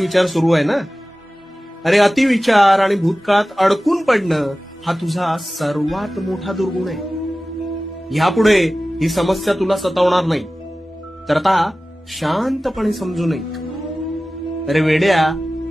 विचार सुरू आहे ना? अरे अतिविचार आणि भूतकाळात अडकून पडणं हा तुझा सर्वात मोठा दुर्गुण आहे. ह्यापुढे ही समस्या तुला सतावणार नाही. तर आता शांतपणे समजू नये. अरे वेड्या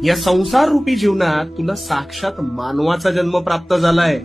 या संसार रूपी जीवनात तुला साक्षात मानवाचा जन्म प्राप्त झालाय.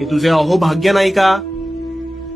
हे तुझे अहोभाग्य नाही का?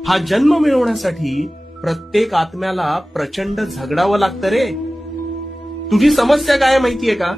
हा जन्म मिळवण्यासाठी प्रत्येक आत्म्याला प्रचंड झगडावं लागतं रे. तुझी समस्या काय माहितीये का?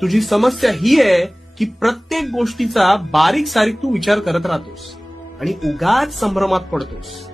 तुझी समस्या ही आहे की प्रत्येक गोष्टीचा बारीक सारीक तू विचार करत राहतोस आणि उगाच संभ्रमात पडतोस.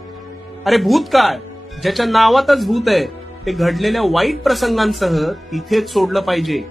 अरे भूतकाळ ज्याच्या नावातच भूत आहे ते घडलेल्या वाईट प्रसंगांसह तिथेच सोडलं पाहिजे.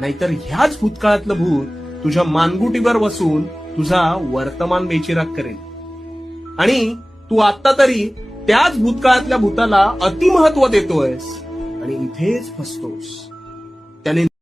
नाहीतर ह्याच भूतकाळातलं भूत तुझ्या मानगुटीवर बसून तुझा वर्तमान बेचिराग करेल. आणि तू आता तरी त्याच भूतकाळातल्या भूताला अतिमहत्व देतोयस. आणि इथेच फसतोस.